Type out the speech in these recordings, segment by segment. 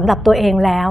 ำหรับตัวเองแล้ว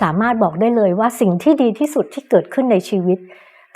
สามารถบอกได้เลยว่าสิ่งที่ดีที่สุดที่เกิดขึ้นในชีวิต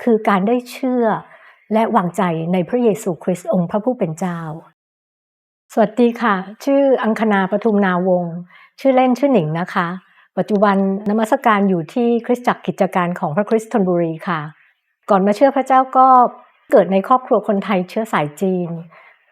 คือการได้เชื่อและวางใจในพระเยซูคริสต์องค์พระผู้เป็นเจ้า สวัสดีค่ะ ชื่ออังคณาปทุมนาวงศ์ชื่อเล่นชื่อหนิงนะคะ ปัจจุบันนมัสการอยู่ที่คริสตจักรกิจการของพระคริสต์ธนบุรีค่ะ ก่อนมาเชื่อพระเจ้าก็เกิดในครอบครัวคนไทยเชื้อสายจีน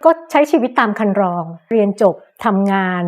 ก็ใช้ชีวิตตามคันรอง เรียนจบ ทำงาน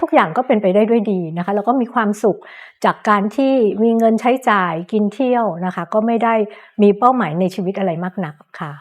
ทุกอย่างก็เป็นไปได้ด้วยดีนะคะ แล้วก็มีความสุขจากการที่มีเงินใช้จ่ายกินเที่ยวนะคะ ก็ไม่ได้มีเป้าหมายในชีวิตอะไรมากนักค่ะ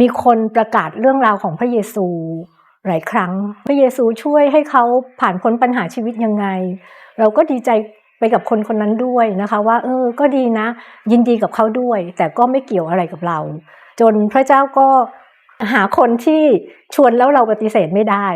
มีคนประกาศเรื่องราวของพระเยซูหลายครั้ง พระเยซูช่วยให้เขาผ่านพ้นปัญหาชีวิตยังไง เราก็ดีใจไปกับคนคนนั้นด้วยนะคะ ว่าเออก็ดีนะ ยินดีกับเขาด้วย แต่ก็ไม่เกี่ยวอะไรกับเรา จนพระเจ้าก็หาคนที่ชวนแล้วเราปฏิเสธไม่ได้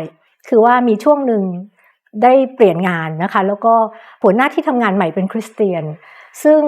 คือว่ามีช่วงหนึ่งได้เปลี่ยนงานนะคะ แล้วก็หัวหน้าที่ทำงานใหม่เป็นคริสเตียน ซึ่ง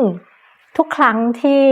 ทุกครั้งที่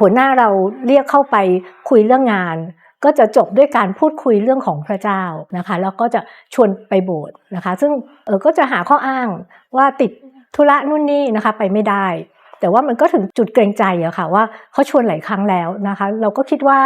หัวหน้าเราเรียกเข้าไปคุยเรื่องงาน ก็จะจบด้วยการพูดคุยเรื่องของพระเจ้านะคะ แล้วก็จะชวนไปโบสถ์นะคะ ซึ่งเออก็จะหาข้ออ้างว่าติดธุระนู่นนี่นะคะไปไม่ได้ แต่ว่ามันก็ถึงจุดเกรงใจอะค่ะว่าเขาชวนหลายครั้งแล้วนะคะ เราก็คิดว่า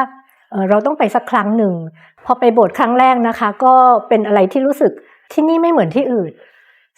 เราต้องไปสักครั้งหนึ่ง พอไปโบสถ์ครั้งแรกนะคะ ก็เป็นอะไรที่รู้สึกที่นี่ไม่เหมือนที่อื่น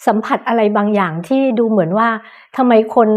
สัมผัสอะไรบางอย่างที่ดูเหมือนว่าทำไมคน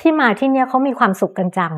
ที่มาที่เนี่ยเขามีความสุขกันจัง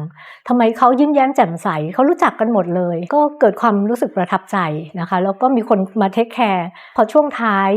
ทำไมเขายิ้มแย้มแจ่มใสเขารู้จักกันหมดเลย ก็เกิดความรู้สึกประทับใจนะคะ แล้วก็มีคนมาเทคแคร์พอช่วงท้าย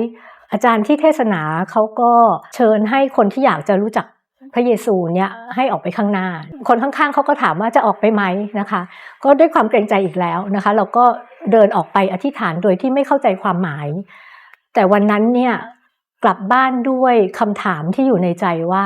อาจารย์ที่เทศนาเขาก็เชิญให้คนที่อยากจะรู้จัก พระเยซูเนี่ยให้ออกไปข้างหน้า คนข้างๆเขาก็ถามว่าจะออกไปไหมนะคะ ก็ด้วยความเกรงใจอีกแล้วนะคะ เราก็เดินออกไปอธิษฐานโดยที่ไม่เข้าใจความหมาย แต่วันนั้นเนี่ยกลับบ้านด้วยคำถามที่อยู่ในใจว่า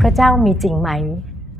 พระเจ้ามีจริงไหม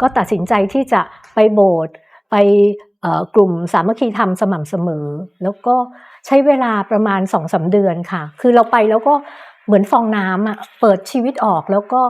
ก็ตัดสินใจที่จะไปโบสถ์ไปกลุ่มสามัคคีธรรมสม่ำเสมอ แล้วก็ใช้เวลาประมาณสองสาเดือนค่ะ คือเราไปแล้วก็เหมือนฟองน้ำอะเปิดชีวิตออกแล้วก็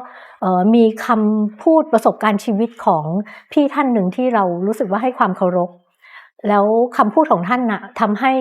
มีคำพูดประสบการณ์ชีวิตของพี่ท่านหนึ่งที่เรารู้สึกว่าให้ความเคารพ แล้วคำพูดของท่านน่ะทำให้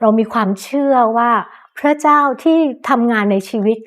เรามีความเชื่อว่าพระเจ้าที่ทำงานในชีวิต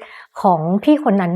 ของพี่คนนั้น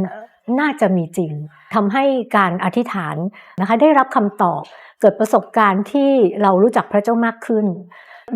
น่าจะมีจริงทำให้การอธิษฐานนะคะได้รับคำตอบเกิดประสบการณ์ที่เรารู้จักพระเจ้ามากขึ้น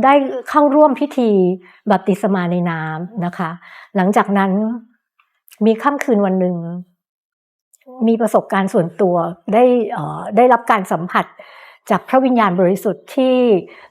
ได้เข้าร่วมพิธีบัพติศมาในน้ำนะคะ หลังจากนั้นมีค่ำคืนวันหนึ่ง มีประสบการณ์ส่วนตัวได้ได้รับการสัมผัสจากพระวิญญาณบริสุทธิ์ที่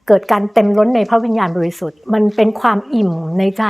เกิดการเต็มล้นในพระวิญญาณบริสุทธิ์ มันเป็นความอิ่มในใจ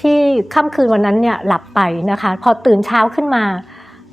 ที่ค่ำคืนวันนั้นเนี่ยหลับไปนะคะ พอตื่นเช้าขึ้นมา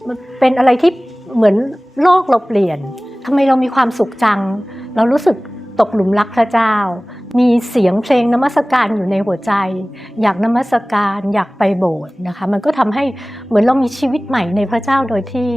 มันเป็นอะไรที่เหมือนโลกเราเปลี่ยนทำไมเรามีความสุขจัง เรารู้สึกตกหลุมรักพระเจ้า มีเสียงเพลงนมัสการอยู่ในหัวใจ อยากนมัสการอยากไปโบสถ์นะคะ มันก็ทำให้เหมือนเรามีชีวิตใหม่ในพระเจ้าโดยที่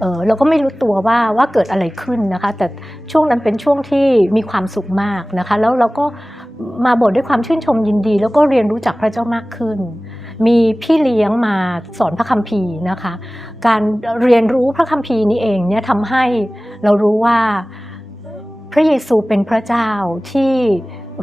เออเราก็ไม่รู้ตัวว่าว่าเกิดอะไรขึ้นนะคะ แต่ช่วงนั้นเป็นช่วงที่มีความสุขมากนะคะ แล้วเราก็มาโบสถ์ด้วยความชื่นชมยินดี แล้วก็เรียนรู้จักพระเจ้ามากขึ้น มีพี่เลี้ยงมาสอนพระคัมภีร์นะคะ การเรียนรู้พระคัมภีร์นี้เองเนี่ยทำให้เรารู้ว่าพระเยซูเป็นพระเจ้าที่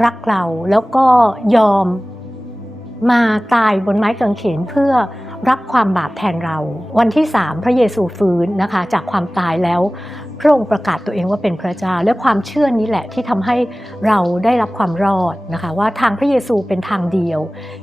รักเราแล้วก็ยอมมาตายบนไม้กางเขนเพื่อรับความบาปแทนเรา วันที่สามพระเยซูฟื้นนะคะจากความตายแล้ว พระองค์ประกาศตัวเองว่าเป็นพระเจ้า และความเชื่อนี้แหละที่ทำให้เราได้รับความรอดนะคะ ว่าทางพระเยซูเป็นทางเดียว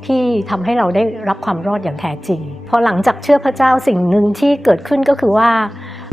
ที่ทำให้เราได้รับความรอดอย่างแท้จริง พอหลังจากเชื่อพระเจ้าสิ่งหนึ่งที่เกิดขึ้นก็คือว่า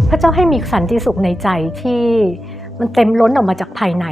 พระเจ้าให้มีสันติสุขในใจที่ มันเต็มล้นออกมาจากภายใน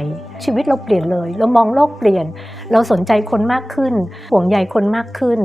ชีวิตเราเปลี่ยนเลย เรามองโลกเปลี่ยน เราสนใจคนมากขึ้น ห่วงใยคนมากขึ้น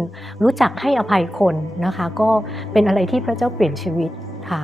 รู้จักให้อภัยคนนะคะ ก็เป็นอะไรที่พระเจ้าเปลี่ยนชีวิตค่ะ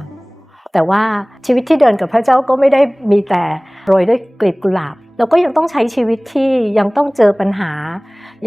แต่ว่าชีวิตที่เดินกับพระเจ้าก็ไม่ได้มีแต่โรยด้วยกลีบกุหลาบ เราก็ยังต้องใช้ชีวิตที่ยังต้องเจอปัญหา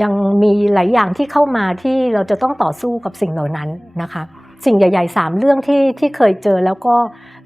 ยังมีหลายอย่างที่เข้ามาที่เราจะต้องต่อสู้กับสิ่งเหล่านั้นนะคะ สิ่งใหญ่ๆ3เรื่องที่ที่เคยเจอแล้วก็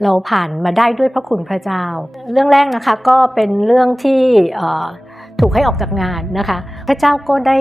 เราผ่านมาได้ด้วยพระคุณพระเจ้า เรื่องแรกนะคะก็เป็นเรื่องที่ ถูกให้ออกจากงานนะคะ พระเจ้าก็ได้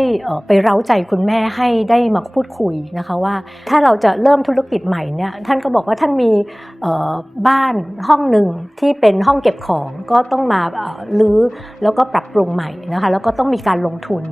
ไปเร้าใจคุณแม่ให้ได้มาพูดคุยนะคะว่า ถ้าเราจะเริ่มธุรกิจใหม่เนี่ยท่านก็บอกว่าท่านมีบ้านห้องหนึ่งที่เป็นห้องเก็บของก็ต้องมาลื้อแล้วก็ปรับปรุงใหม่นะคะแล้วก็ต้องมีการลงทุน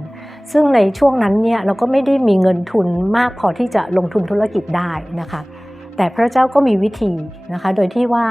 ซึ่งในช่วงนั้นเนี่ยเราก็ไม่ได้มีเงินทุนมากพอที่จะลงทุนธุรกิจได้นะคะ แต่พระเจ้าก็มีวิธีนะคะ โดยที่ว่า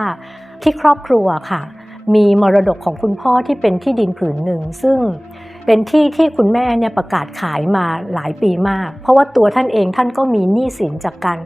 ที่ครอบครัวค่ะ มีมรดกของคุณพ่อที่เป็นที่ดินผืนหนึ่ง ซึ่งเป็นที่ที่คุณแม่เนี่ยประกาศขายมาหลายปีมาก เพราะว่าตัวท่านเองท่านก็มีหนี้สินจากการ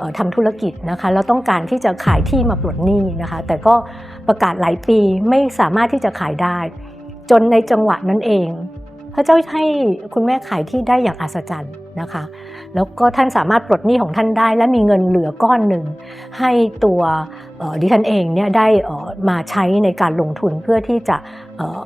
ออทำธุรกิจนะคะแล้วต้องการที่จะขายที่มาปลดหนี้นะคะ แต่ก็ประกาศหลายปีไม่สามารถที่จะขายได้ จนในจังหวะนั้นเอง พระเจ้าให้คุณแม่ขายที่ได้อย่างอัศจรรย์ นะคะ แล้วก็ท่านสามารถปลดหนี้ของท่านได้ และมีเงินเหลือก้อนหนึ่ง ให้ตัวดิฉันเองเนี่ยได้อมาใช้ในการลงทุนเพื่อที่จะ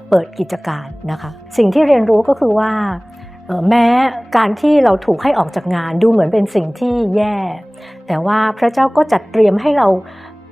เปิดกิจการนะคะ สิ่งที่เรียนรู้ก็คือว่าแม้การที่เราถูกให้ออกจากงานดูเหมือนเป็นสิ่งที่แย่ แต่ว่าพระเจ้าก็จัดเตรียมให้เรา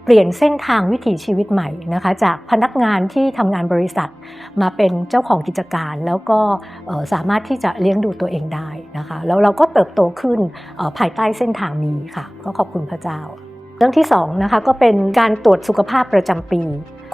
เปลี่ยนเส้นทางวิถีชีวิตใหม่นะคะจากพนักงานที่ทำงานบริษัท มาเป็นเจ้าของกิจการ แล้วก็สามารถที่จะเลี้ยงดูตัวเองได้นะคะแล้วเราก็เติบโตขึ้นภายใต้เส้นทางนี้ค่ะก็ขอบคุณพระเจ้า เรื่องที่สองนะคะก็เป็นการตรวจสุขภาพประจำปี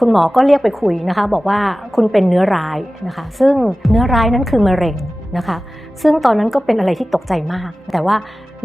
คุณหมอก็เรียกไปคุยนะคะ บอกว่าคุณเป็นเนื้อร้ายนะคะ ซึ่งเนื้อร้ายนั้นคือมะเร็งนะคะ ซึ่งตอนนั้นก็เป็นอะไรที่ตกใจมาก แต่ว่า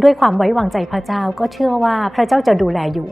ด้วยความไว้วางใจพระเจ้าก็เชื่อว่าพระเจ้าจะดูแลอยู่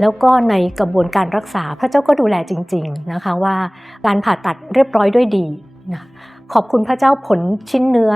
แล้วก็ในกระบวนการรักษาพระเจ้าก็ดูแลจริง ๆนะคะว่าการผ่าตัดเรียบร้อยด้วยดีนะขอบคุณพระเจ้าผลชิ้นเนื้อ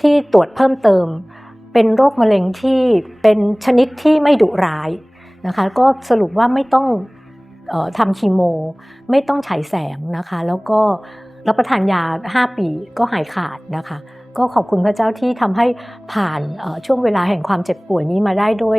ที่ตรวจเพิ่มเติม เป็นโรคมะเร็งที่เป็นชนิดที่ไม่ดุร้ายนะคะก็สรุปว่าไม่ต้องออทำคีโม ไม่ต้องฉายแสงนะคะ แล้วก็รับประทานยา 5 ปีก็หายขาดนะคะ ก็ขอบคุณพระเจ้าที่ทำให้ผ่านช่วงเวลาแห่งความเจ็บป่วยนี้มาได้ด้วย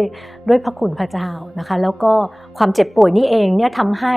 ด้วยพระคุณพระเจ้านะคะ แล้วก็ความเจ็บป่วยนี้เองเนี่ยทำให้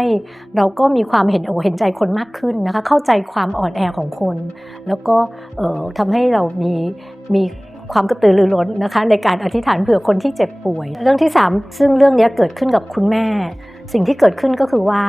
เราก็มีความเห็นอกเห็นใจคนมากขึ้นนะคะ เข้าใจความอ่อนแอของคน แล้วก็เอ่อทำให้เรามีมีความกระตือรือร้นนะคะ ในการอธิษฐานเผื่อคนที่เจ็บป่วย เรื่องที่ 3 ซึ่งเรื่องนี้เกิดขึ้นกับคุณแม่ สิ่งที่เกิดขึ้นก็คือว่า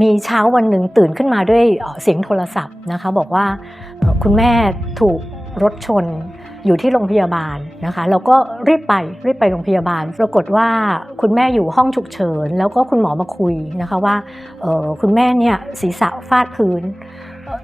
มีเช้าวันหนึ่งตื่นขึ้นมาด้วยเสียงโทรศัพท์นะคะ บอกว่าคุณแม่ถูกรถชนอยู่ที่โรงพยาบาลนะคะ เราก็รีบไปรีบไปโรงพยาบาล ปรากฏว่าคุณแม่อยู่ห้องฉุกเฉิน แล้วก็คุณหมอมาคุยนะคะว่าออคุณแม่เนี่ยศีรษะฟาดพื้น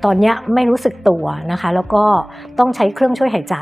ตอนนี้ไม่รู้สึกตัวนะคะ แล้วก็ต้องใช้เครื่องช่วยหายใจ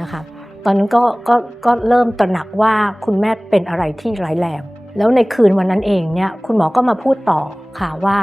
นะคะ ตอนนั้นก็ก็ก็เริ่มตระหนักว่าคุณแม่เป็นอะไรที่ร้ายแรง แล้วในคืนวันนั้นเองเนี่ยคุณหมอก็มาพูดต่อค่ะว่า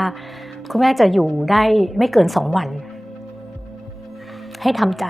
คุณแม่จะอยู่ได้ไม่เกินสองวัน ให้ทำใจ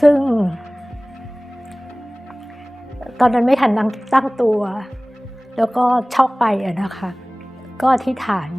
ซึ่ง ตอนนั้นไม่ทันตั้งตั้งตัวแล้วก็ช็อกไปอะนะคะ ก็อธิษฐาน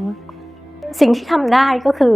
สิ่งที่ทำได้ก็คือ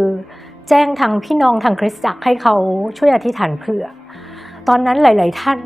แจ้งทางพี่น้องทางคริสตจักรให้เขาช่วยอธิษฐานเผื่อ ตอนนั้นหลาย ๆ ท่าน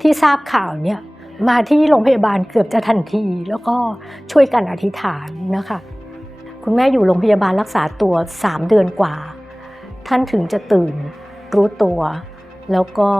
ที่ทราบข่าวเนี่ย มาที่โรงพยาบาลเกือบจะทันที แล้วก็ช่วยกันอธิษฐานนะคะ คุณแม่อยู่โรงพยาบาลรักษาตัว 3 เดือนกว่า ท่านถึงจะตื่นรู้ตัว แล้วก็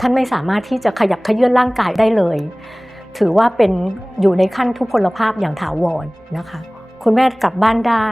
ท่านไม่สามารถที่จะขยับขยื่นร่างกายได้เลย ถือว่าเป็นอยู่ในขั้นทุพพลภาพอย่างถาวรนะคะ คุณแม่กลับบ้านได้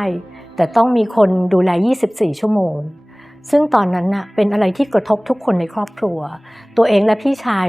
แต่ต้องมีคนดูแล 24 ชั่วโมง ซึ่งตอนนั้นน่ะเป็นอะไรที่กระทบทุกคนในครอบครัว ตัวเองและพี่ชาย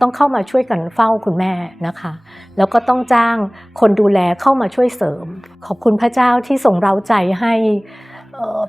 ต้องเข้ามาช่วยกันเฝ้าคุณแม่นะคะ แล้วก็ต้องจ้างคนดูแลเข้ามาช่วยเสริม ขอบคุณพระเจ้าที่ส่งเราใจให้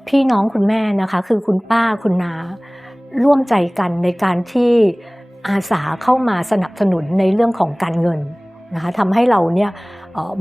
พี่น้องคุณแม่นะคะ คือคุณป้าคุณนาร่วมใจกันในการที่อาสาเข้ามาสนับสนุนในเรื่องของการเงินนะคะทำให้เราเนี่ย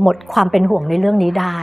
หมดความเป็นห่วงในเรื่องนี้ได้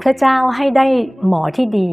พระเจ้าให้ได้หมอที่ดี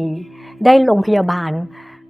ได้โรงพยาบาล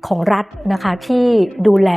ของรัฐนะคะที่ดูแล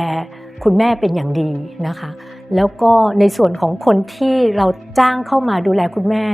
คุณแม่เป็นอย่างดีนะคะ แล้วก็ในส่วนของคนที่เราจ้างเข้ามาดูแลคุณแม่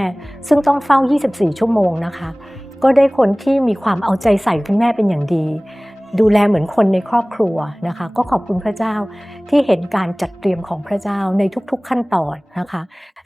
ซึ่งต้องเฝ้า 24 ชั่วโมงนะคะ ก็ได้คนที่มีความเอาใจใส่คุณแม่เป็นอย่างดี ดูแลเหมือนคนในครอบครัวนะคะ ก็ขอบคุณพระเจ้าที่เห็นการจัดเตรียมของพระเจ้าในทุกๆขั้นตอนนะคะ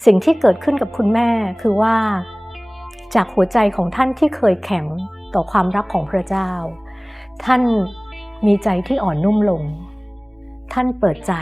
สิ่งที่เกิดขึ้นกับคุณแม่คือว่า จากหัวใจของท่านที่เคยแข็ง ต่อความรักของพระเจ้า ท่านมีใจที่อ่อนนุ่มลง ท่านเปิดใจ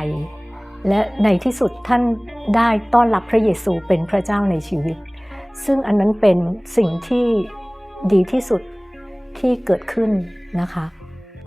และในที่สุดท่านได้ต้อนรับพระเยซูเป็นพระเจ้าในชีวิต ซึ่งอันนั้นเป็นสิ่งที่ดีที่สุดที่เกิดขึ้นนะคะ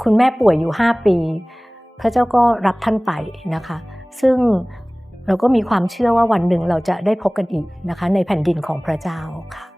คุณแม่ป่วยอยู่ 5 ปี พระเจ้าก็รับท่านไปนะคะ ซึ่งเราก็มีความเชื่อว่าวันหนึ่งเราจะได้พบกันอีกนะคะ ในแผ่นดินของพระเจ้าค่ะ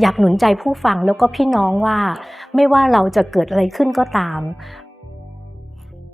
อยากหนุนใจผู้ฟังแล้วก็พี่น้องว่า ไม่ว่าเราจะเกิดอะไรขึ้นก็ตาม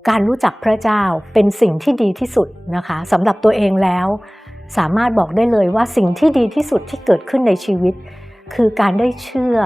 การรู้จักพระเจ้าเป็นสิ่งที่ดีที่สุดนะคะสำหรับตัวเองแล้ว สามารถบอกได้เลยว่าสิ่งที่ดีที่สุดที่เกิดขึ้นในชีวิต คือการได้เชื่อ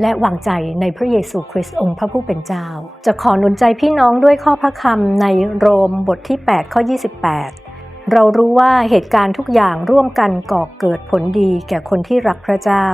และวางใจในพระเยซูคริสต์องค์พระผู้เป็นเจ้า จะขอหนุนใจพี่น้องด้วยข้อพระคำในโรมบทที่ 8 ข้อ 28 เรารู้ว่าเหตุการณ์ทุกอย่างร่วมกันก่อเกิดผลดีแก่คนที่รักพระเจ้า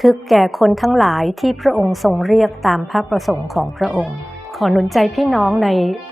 คือแก่คนทั้งหลายที่พระองค์ทรงเรียกตามพระประสงค์ของพระองค์ ขอหนุนใจพี่น้องใน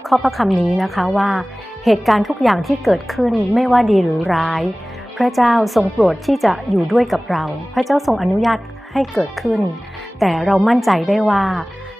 ข้อพระคำนี้นะคะว่า เหตุการณ์ทุกอย่างที่เกิดขึ้นไม่ว่าดีหรือร้าย พระเจ้าทรงโปรดที่จะอยู่ด้วยกับเรา พระเจ้าทรงอนุญาตให้เกิดขึ้น แต่เรามั่นใจได้ว่า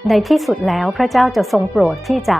ในที่สุดแล้วพระเจ้าจะทรงโปรดที่จะ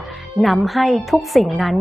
นำให้ทุกสิ่งนั้น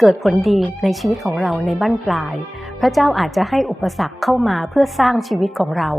เกิดผลดีในชีวิตของเราในบั้นปลาย พระเจ้าอาจจะให้อุปสรรคเข้ามาเพื่อสร้างชีวิตของเรา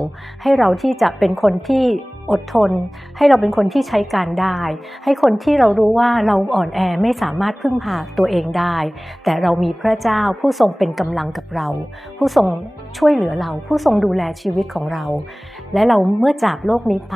ให้เราที่จะเป็นคนที่อดทน ให้เราเป็นคนที่ใช้การได้ ให้คนที่เรารู้ว่าเราอ่อนแอไม่สามารถพึ่งพาตัวเองได้ แต่เรามีพระเจ้าผู้ทรงเป็นกำลังกับเรา ผู้ทรงช่วยเหลือเรา ผู้ทรงดูแลชีวิตของเรา และเราเมื่อจากโลกนี้ไป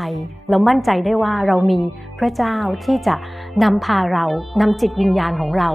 เรามั่นใจได้ว่าเรามีพระเจ้าที่จะ นำพาเรานำจิตวิญญาณของเรา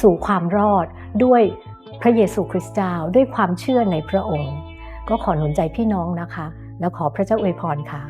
สู่ความรอดด้วยพระเยซูคริสต์เจ้าด้วยความเชื่อในพระองค์ ก็ขอหนุนใจพี่น้องนะคะ แล้วขอพระเจ้าอวยพรค่ะ